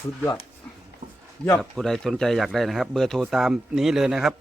สุดยอดเยี่ยมครับผู้ใดสนใจอยากได้นะครับ เบอร์โทรตามนี้เลยนะครับ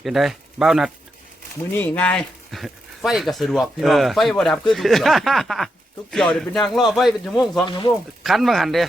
เป็นไดบ้าวนัด มือนี่ง่าย ไฟก็สะดวกพี่น้องเออ ไฟบ่ดับคือทุกเที่ยวทุกเที่ยวเดี๋ยวเป็นทางล่อไฟเป็นชั่วโมงสองชั่วโมง คันมาหันเด้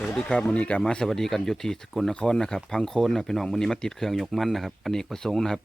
สวัสดีครับวันนี้กามาสวัสดีกันอยู่ที่สกลนครนะครับพังโคนนะพี่น้องวันนี้มาติดเครื่องยกมันนะครับอเนกประสงค์นะครับ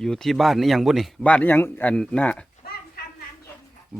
อยู่ที่บ้านนี่ยังบุญนี่บ้านนี่ยังอันหน้า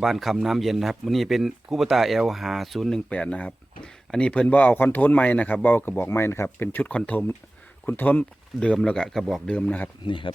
บ้านคำน้ำเย็นนะครับวันนี้เป็นคูปตาเอลหาศูนย์หนึ่งแปดนะครับอันนี้เพิ่นบ่เอาคอนโทรลไม้นะครับบ่เอากระบอกไม้นะครับเป็นชุดคอนโทรลคอนโทรลเดิมแล้วก็กระบอกเดิมนะครับนี่ครับ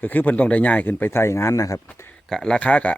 ก็คือเพิ่นต้องได้ง่ายขึ้นไปใช้งานนะครับกะราคากะ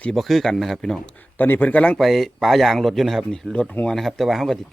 ที่บ่คือกันนะครับพี่น้องตอนนี้เพิ่นกำลังไปปายางรถอยู่นะครับนี่รถหัวนะครับแต่ว่าเขาก็ติด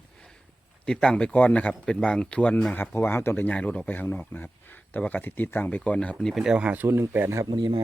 ติดตั้งไปก่อนนะครับ เป็นบางส่วนนะครับ เพราะว่าเขาต้องได้ย้ายรถออกไปข้างนอกนะครับ แต่ว่ากติดติดตั้งไปก่อนนะครับอันนี้เป็น L 5 0 1 8นะครับวันนี้มา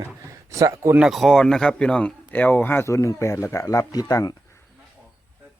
สกลนครนะครับพี่น้อง L 5 0 1 8แล้วก็รับติดตั้ง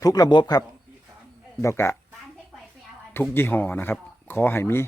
ทุกระบบครับแล้วก็ทุกยี่ห้อนะครับ ขอให้มี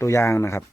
ตัวอย่างนะครับ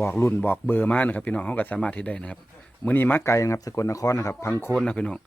บอกรุ่นบอกเบอร์มานะครับ พี่น้องเขาก็สามารถที่ได้นะครับมื้อนี้มาไกลนะครับสกลนครนะครับ พังโคนนะพี่น้อง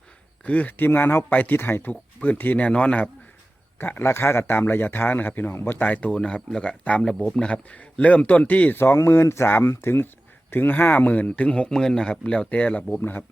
คือทีมงานเขาไปติดให้ทุกพื้นที่แน่นอนนะครับ กะราคาก็ตามระยะทางนะครับพี่น้องบ่ตายตัวนะครับ แล้วก็ตามระบบนะครับ เริ่มต้นที่สองหมื่นสามถึงถึงห้าหมื่นถึงหกหมื่นนะครับ แล้วแต่ระบบนะครับ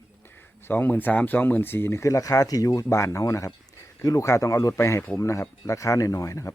สองหมื่นสามสองหมื่นสี่นี่คือราคาที่อยู่บ้านเขานะครับ คือลูกค้าต้องเอารถไปให้ผมนะครับ ราคาหน่อยๆนะครับ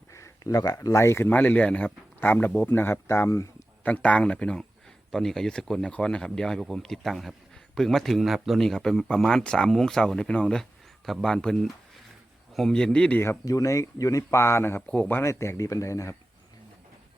แล้วก็ไล่ขึ้นมาเรื่อยๆนะครับ ตามระบบนะครับ ตามต่างๆนะพี่น้อง ตอนนี้ก็ยุสกลนครนะครับ เดี๋ยวให้พวกผมติดตั้งครับ เพิ่งมาถึงนะครับ ตอนนี้ครับเป็นประมาณสามโมงเช้าเลยพี่น้องเด้อครับบ้านเพิ่น ห่มเย็นดีดีครับ อยู่ในอยู่ในป่านะครับโคกบ้านได้แตกดีเป็นไดนะครับ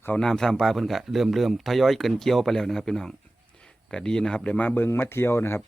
เขาน้ำสามปลาเพิ่นก็เริ่มเริ่มทยอยเกินเกี่ยวไปแล้วนะครับพี่น้องก็ดีนะครับเดี๋ยวมาเบิงมาเที่ยวนะครับ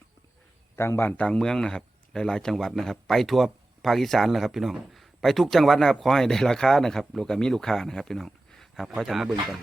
ต่างบ้านต่างเมืองนะครับ หลายๆจังหวัดนะครับ ไปทั่วภาคอีสานแล้วครับพี่น้องไปทุกจังหวัดนะครับขอให้ได้ราคานะครับโลกามีลูกค้านะครับพี่น้องครับขอจะมาเบิ่งกัน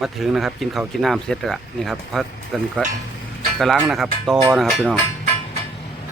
มาถึงนะครับ กินข้าวกินน้ำเสร็จละนี่ครับพักกันก็กระลังนะครับต่อนะครับพี่น้อง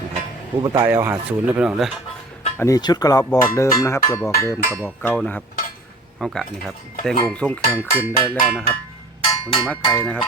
นะครับผู้ปตายเอาหาศูนย์นะพี่น้องเด้อ อันนี้ชุดกระบอกเดิมนะครับ กระบอกเดิมกระบอกเก่านะครับห้องกะนี่ครับแต่งองค์ทรงเครื่องขึ้นได้แล้วนะครับวันนี้มาไกลนะครับ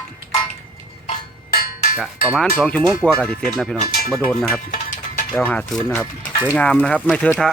กะประมาณสองชั่วโมงกว่ากะติเสร็จนะพี่น้องบ่โดนนะครับแล้วหาศูนย์นะครับสวยงามนะครับ ไม่เทอะทะ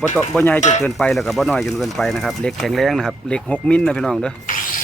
บ่โตบ่ใหญ่จนเกินไปแล้วก็บ่น้อยจนเกินไปนะครับเหล็กแข็งแรงนะครับเหล็กหกมิลนะพี่น้องเด้อ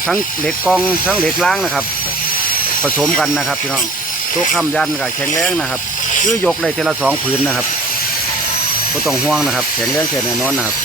ทั้งเหล็กกองทั้งเหล็กล้างนะครับ ผสมกันนะครับพี่น้องตัวค้ำยันกับแข็งแรงนะครับคือยกได้ทีละสองผืนนะครับ ก็ต้องห่วงนะครับแข็งแรงแข็งแน่นอนนะครับ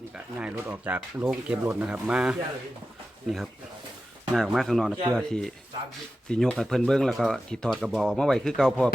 นี่ก็ง่ายรถออกจากโรงเก็บรถนะครับมานี่ครับง่ายออกมาข้างนอกนะเพื่อที่สิยกให้เพิ่นเบิ้งแล้วก็ที่ถอดกระบอกออกมาไว้คือเก่าเพอ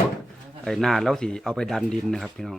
ไอ้หน้าแล้วสิเอาไปดันดินนะครับพี่น้อง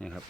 นี่ครับ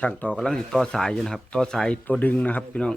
ช่างต่อกำลังติดต่อสายอยู่นะครับ ต่อสายตัวดึงนะครับ พี่น้อง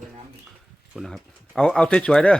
คุณนะครับ เอาเอาสวยๆเด้อ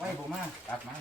ไม่ผมมาตัดมา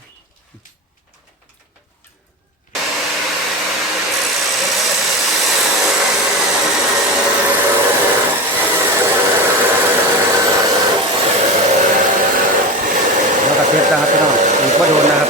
แล้วก็เทปนะครับพี่น้องอีกว่าโดนนะครับ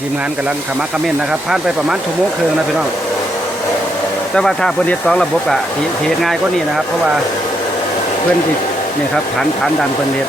ทีมงานกำลังขมักเขม้นนะครับผ่านไปประมาณชั่วโมงครึ่งนะพี่น้องแต่ว่าถ้าเพื่อนเฮ็ดสองระบบอะทีทีเฮ็ดง่ายกว่านี้นะครับ เพราะว่าเพื่อนที่นี่ครับฐานฐานดันเพื่อนเฮ็ด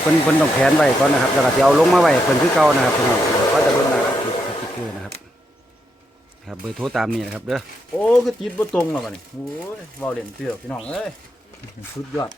เพื่อนเพื่อนต้องแขวนไว้ก่อนนะครับแล้วก็จะเอาลงมาไว้เพื่อนคือเก่านะครับพี่น้องก็จะเบิ่งนะครับติดสติ๊กเกอร์นะครับครับเบอร์โทรตามนี้นะครับเด้อโอ้คือติดบ่ตรงแล้วบัดนี้โอ้ยเว้าเล่นเตื้อพี่น้องเอ้ยสุดยอด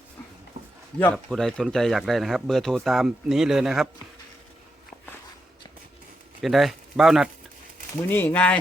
เยี่ยมครับผู้ใดสนใจอยากได้นะครับ เบอร์โทรตามนี้เลยนะครับ เป็นไดบ้าวนัด มือนี่ง่าย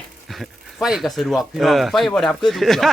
ไฟก็สะดวกพี่น้องเออ ไฟบ่ดับคือทุกเที่ยว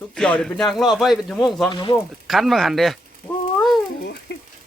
ทุกเที่ยวเดี๋ยวเป็นทางล่อไฟเป็นชั่วโมงสองชั่วโมงคันมาหันเด้โอ้ย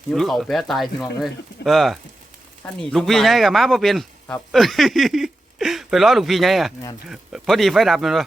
หิวเข่าแปะตายพี่น้องเอ้ยเออท่านนี่ลูกพี่ใหญ่กับมาบ่เป็นครับ ไปล้อลูกพี่ใหญ่อะงานพอดีไฟดับแมันบ่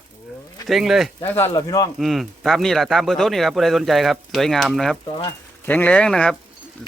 เซ็งเลย แจ้งสั่นเหรอพี่น้องอืมตามนี่แหละตามเบอร์โทรนี่ครับผู้ใดสนใจครับ สวยงามนะครับ ต่อมาแข็งแรงนะครับ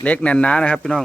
เล็กแน่นหนานะครับพี่น้อง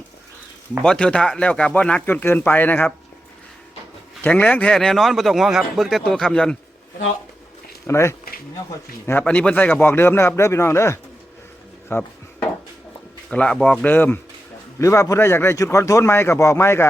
บอเทอะทะแล้วกับบ่หนักจนเกินไปนะครับ แข็งแรงแท้แน่นอนบ่ต้องห่วงครับเบิ่งแต่ตัวคำยันกระเทาะอันไหนเนี่ยคอยขี่นะครับ อันนี้เพิ่นใส่กระบอกเดิมนะครับเด้อพี่น้องเด้อครับกระบอกเดิม หรือว่าผู้ใดอยากได้ชุดคอนโทรลไหมกระบอกไหมก็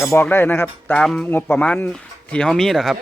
กระบอกได้นะครับ ตามงบประมาณที่เฮามีนะครับ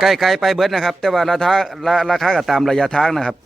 ใกล้ไกลไปเบิดนะครับ แต่ว่าราคาราราคาก็ตามระยะทางนะครับ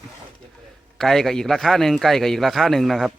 ไกลกับอีกราคาหนึ่งใกล้กับอีกราคาหนึ่งนะครับ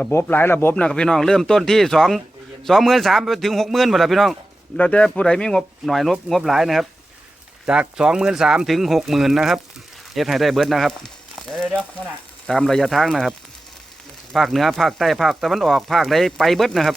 ระบบหลายระบบนะครับพี่น้องเริ่มต้นที่สองสองหมื่นสามไปถึงหกหมื่นหมดแล้วพี่น้อง เราจะผู้ใดมีงบหน่อยงบงบหลายนะครับ จากสองหมื่นสามถึงหกหมื่นนะครับเอ็ดให้ได้เบิดนะครับ เดี๋ยวเดี๋ยวมาหน่ะตามระยะทางนะครับ ภาคเหนือภาคใต้ภาคตะวันออกภาคใดไปเบิดนะครับ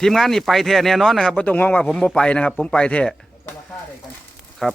ทีมงานนี่ไปแท้แน่นอนนะครับไม่ต้องห่วงว่าผมบ่ไปนะครับ ผมไปแท้ต่อราคาได้กันครับ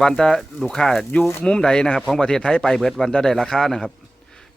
วันจะลูกค้าอยู่มุมใดนะครับ ของประเทศไทยไปเบิดวันจะได้ราคานะครับ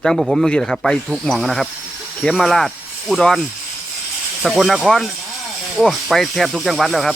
จังพวกผมบางทีนะครับ ไปทุกหม่องนะครับ เขมมาราชอุดร สกลนคร โอ้ไปแทบทุกจังหวัดแล้วครับ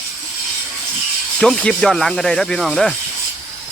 ชมคลิปย้อนหลังก็ได้นะพี่น้องเด้อ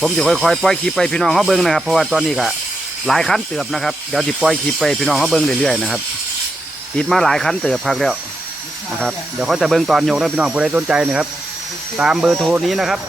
ผมจะค่อยๆปล่อยคลิปไปพี่น้องเขาเบิ้งนะครับ เพราะว่าตอนนี้ก็หลายคันเติบนะครับเดี๋ยวจะปล่อยคลิปไปพี่น้องเขาเบิ้งเรื่อยๆนะครับติดมาหลายคันเติบพักแล้วนะครับเดี๋ยวเขาจะเบิ้งตอนโยกนะพี่น้องผู้ใดสนใจนะครับ ตามเบอร์โทรนี้นะครับ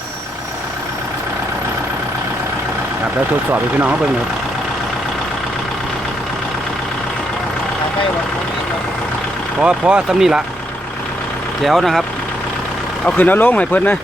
ครับแล้วทดสอบพี่น้องเขาเบิ้งครับเอาใกล้วันนี้ครับพอพอตำนี้ละ แจ๋วนะครับ เอาขึ้นเอาลงให้เพิ่นนะ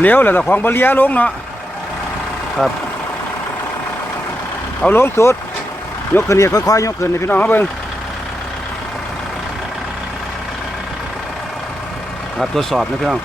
เลี้ยวแล้วแต่ของบเลียลงเนาะครับ เอาลงสุด ยกขึ้นอีกค่อยๆยกขึ้นให้พี่น้องเขาเบิ่งครับทดสอบนะพี่น้อง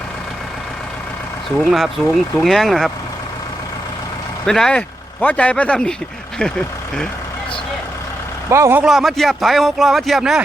สูงนะครับ สูงสูงแห้งนะครับ เป็นไงพอใจไปทำนี่บ เอาหกล้อมาเทียบถอยหกล้อมาเทียบนะ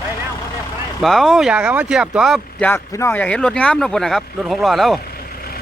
ไปแล้วเดียวไปเบาอยากเอามาเทียบตัวอยากพี่น้องอยากเห็นรถงามนะพุ่นนะครับรถหกล้อแล้ว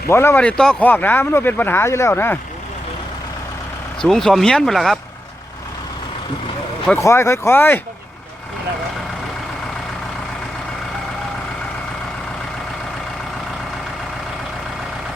บอกแล้วว่านี่ต่อคอกนะ มันเป็นปัญหาอยู่แล้วนะ สูงสมเฮียนหมดละครับ ค่อยๆค่อยๆ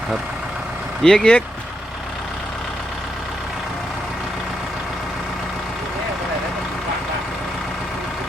ครับอีกอีก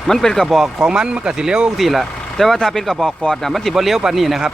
มันเป็นกระบอกของมันมันก็สิเลี้ยวสิละแต่ว่าถ้าเป็นกระบอกฟอร์ดนะมันสิบ่เลี้ยวปานนี้นะครับ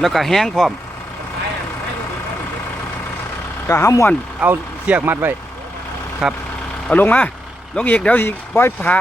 แล้วก็แห้งพร้อมก็ห้าม้วนเอาเสียกมัดไว้ครับเอาลงมาลงอีกเดี๋ยวสิปล่อยผ่า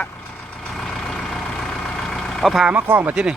เอาผ่ามาคล้องมาที่นี่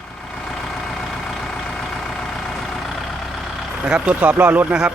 นะครับตรวจสอบล้อรถนะครับ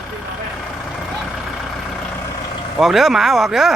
ออกเด้อหมาออกเด้อ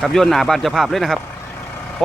ขับยนหนาบานเจะภาพเลยนะครับ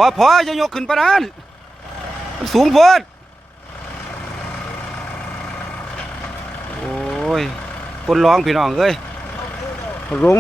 อพอจะยกขึ้นปานนั้นมันสูงโพดโอ้ยคนร้องพี่น้องเอ้ยรุ้ง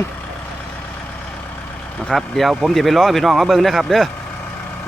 นะครับเดี๋ยวผมจะไปร้องพี่น้องเขาเบิ้งนะครับเด้อ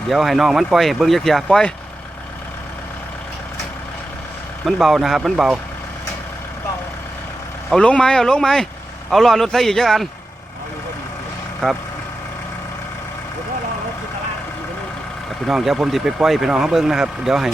เดี๋ยวให้น้องมันปล่อยเบิ้งยักเทียปล่อย มันเบานะครับ มันเบา เอาลงไหมเอาลงไหมเอาหลอดรถใส่อีกจักอันครับครับ พี่น้องเดี๋ยวผมติดไปปล่อยพี่น้องเขาเบิ้งนะครับ เดี๋ยวให้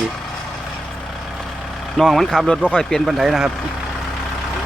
น้องมันขับรถไม่ค่อยเปลี่ยนปันไดนะครับ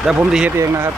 เดี๋ยวผมติเฮ็ดเองนะครับ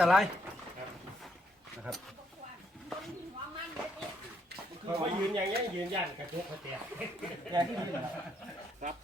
ตรายเขาก็ยืนอย่างเงี้ยยืนยันกระจกกระแตก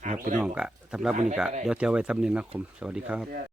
ครับพี่น้องก็สำหรับวันนี้ก็เดี๋ยวเจอไว้สำเนียงนะครับผมสวัสดีครับ